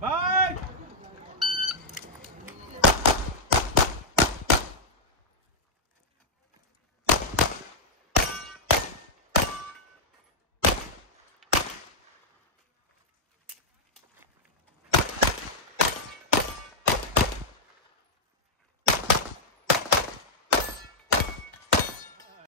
Bye!